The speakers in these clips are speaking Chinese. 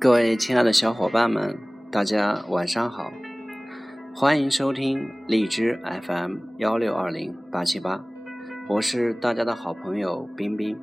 各位亲爱的小伙伴们，大家晚上好，欢迎收听荔枝 FM 幺六二零八七八，我是大家的好朋友冰冰。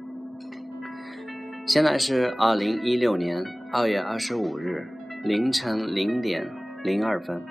现在是二零一六年二月二十五日凌晨零点零二分。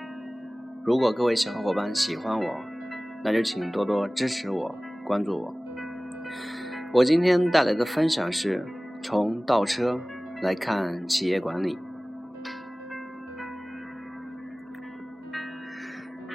如果各位小伙伴喜欢我，那就请多多支持我，关注我。我今天带来的分享是从倒车。来看企业管理。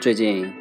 最近，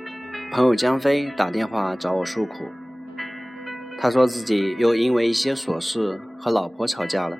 朋友江飞打电话找我诉苦，他说自己又因为一些琐事和老婆吵架了，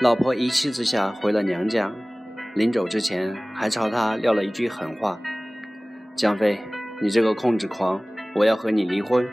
老婆一气之下回了娘家，临走之前还朝他撂了一句狠话：“江飞，你这个控制狂，我要和你离婚。”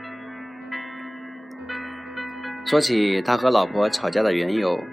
说起他和老婆吵架的缘由。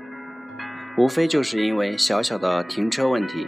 无非就是因为小小的停车问题。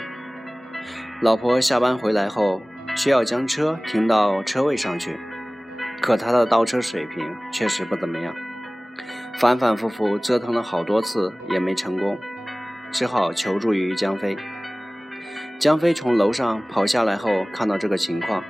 老婆下班回来后，需要将车停到车位上去，可他的倒车水平确实不怎么样，反反复复折腾了好多次也没成功，只好求助于江飞。江飞从楼上跑下来后，看到这个情况，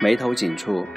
眉头紧蹙，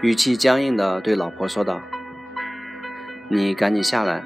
语气僵硬地对老婆说道：“你赶紧下来，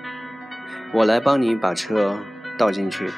我来帮你把车。”倒进去，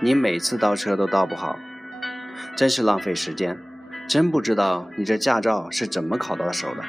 你每次倒车都倒不好，真是浪费时间。真不知道你这驾照是怎么考到手的。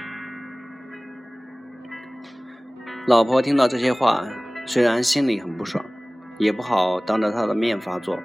老婆听到这些话，虽然心里很不爽，也不好当着他的面发作，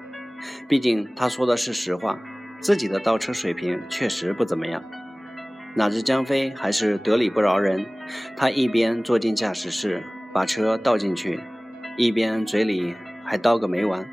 毕竟他说的是实话，自己的倒车水平确实不怎么样。哪知江飞还是得理不饶人，他一边坐进驾驶室把车倒进去，一边嘴里。还叨个没完，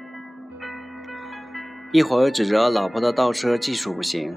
一会儿指责老婆的倒车技术不行，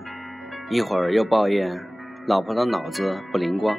一会儿又抱怨老婆的脑子不灵光。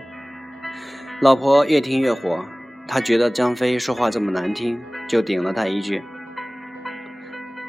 老婆越听越火，她觉得江飞说话这么难听，就顶了他一句。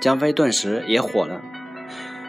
江飞顿时也火了，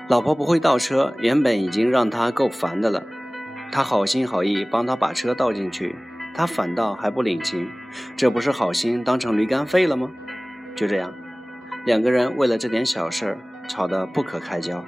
老婆不会倒车，原本已经让他够烦的了，他好心好意帮他把车倒进去，他反倒还不领情，这不是好心当成驴肝肺了吗？就这样，两个人为了这点小事儿吵得不可开交。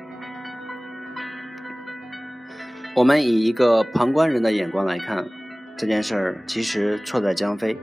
我们以一个旁观人的眼光来看，这件事儿其实错在江飞。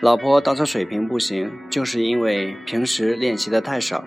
老婆倒车水平不行，就是因为平时练习的太少，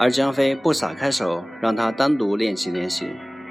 而江飞不撒开手让他单独练习练习，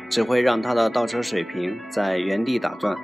只会让他的倒车水平在原地打转。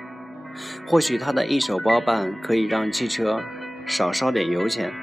或许他的一手包办可以让汽车。少烧点油钱，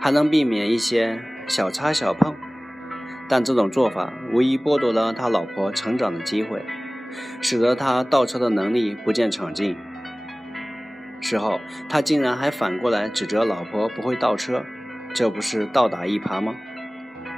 还能避免一些小擦小碰，但这种做法无疑剥夺了他老婆成长的机会，使得他倒车的能力不见长进。事后，他竟然还反过来指责老婆不会倒车，这不是倒打一耙吗？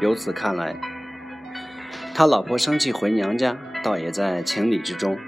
由此看来，他老婆生气回娘家，倒也在情理之中。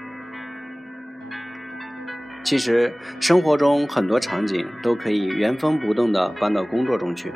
其实生活中很多场景都可以原封不动地搬到工作中去。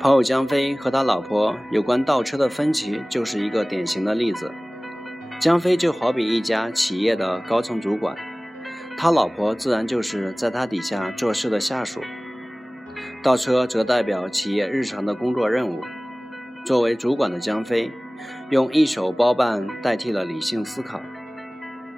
朋友江飞和他老婆有关倒车的分歧就是一个典型的例子。江飞就好比一家企业的高层主管，他老婆自然就是在他底下做事的下属。倒车则代表企业日常的工作任务。作为主管的江飞，用一手包办代替了理性思考。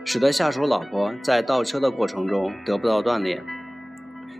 使得下属老婆在倒车的过程中得不到锻炼，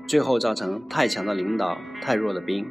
最后造成太强的领导、太弱的兵，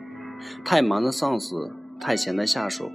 太忙的上司、太闲的下属。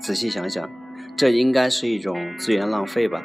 仔细想想，这应该是一种资源浪费吧？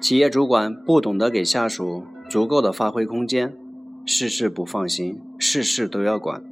企业主管不懂得给下属足够的发挥空间，事事不放心，事事都要管，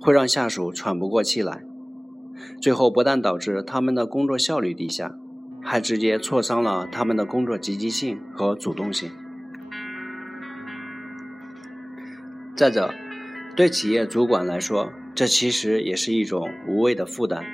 会让下属喘不过气来，最后不但导致他们的工作效率低下。还直接挫伤了他们的工作积极性和主动性。再者，对企业主管来说，这其实也是一种无谓的负担。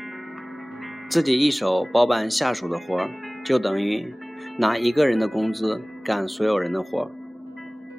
自己一手包办下属的活，就等于拿一个人的工资干所有人的活。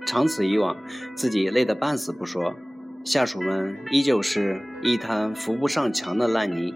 长此以往，自己累得半死不说，下属们依旧是一滩扶不上墙的烂泥。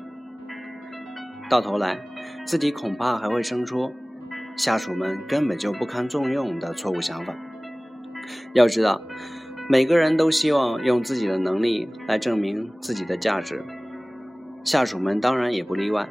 到头来，自己恐怕还会生出下属们根本就不堪重用的错误想法。要知道，每个人都希望用自己的能力来证明自己的价值，下属们当然也不例外。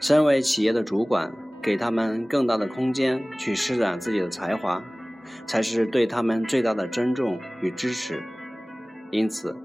身为企业的主管，给他们更大的空间去施展自己的才华，才是对他们最大的尊重与支持。因此，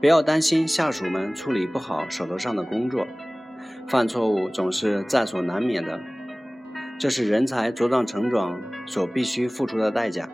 不要担心下属们处理不好手头上的工作，犯错误总是在所难免的，这是人才茁壮成长所必须付出的代价。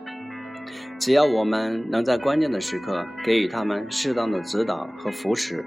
只要我们能在关键的时刻给予他们适当的指导和扶持，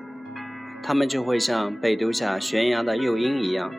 他们就会像被丢下悬崖的幼鹰一样，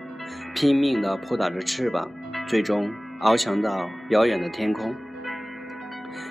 拼命地扑打着翅膀，最终翱翔到遥远的天空。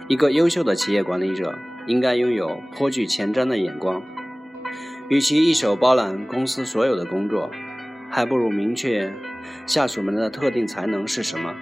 一个优秀的企业管理者。应该拥有颇具前瞻的眼光，与其一手包揽公司所有的工作，还不如明确下属们的特定才能是什么，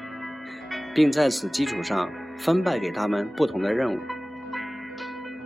并在此基础上分派给他们不同的任务，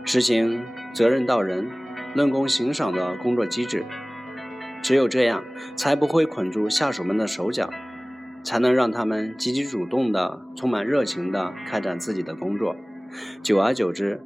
实行责任到人、论功行赏的工作机制。只有这样，才不会捆住下属们的手脚，才能让他们积极主动的、充满热情的开展自己的工作。久而久之，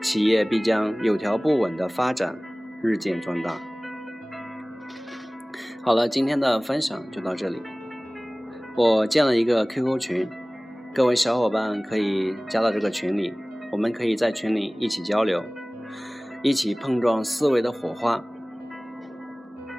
企业必将有条不紊的发展，日渐壮大。好了，今天的分享就到这里。我建了一个 QQ 群，各位小伙伴可以加到这个群里，我们可以在群里一起交流，一起碰撞思维的火花，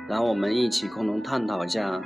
然后我们一起共同探讨一下，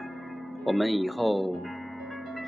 我们以后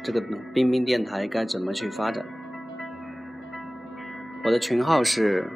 这个冰冰电台该怎么去发展。我的群号是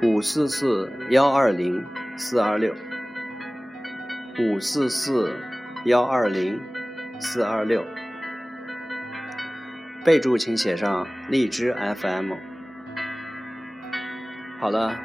五四四幺二零四二六，五四四幺二零四二六，备注请写上荔枝 FM。好了，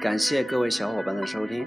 感谢各位小伙伴的收听，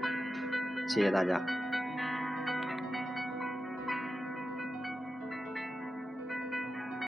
谢谢大家。